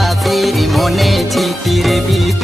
মনে হিরি পাশিরি মনে ছিতিরে বিদিত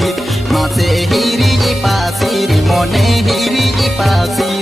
মাসে হিরি পাশিরি মনে হিরি পাশিরি মনে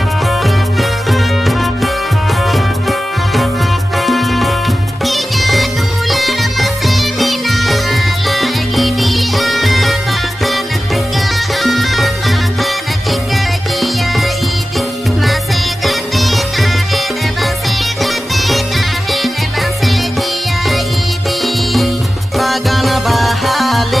हाल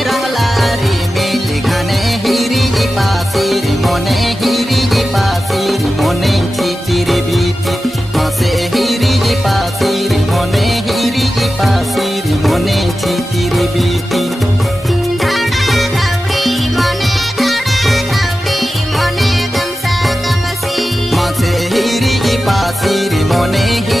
पासी रे मोने ही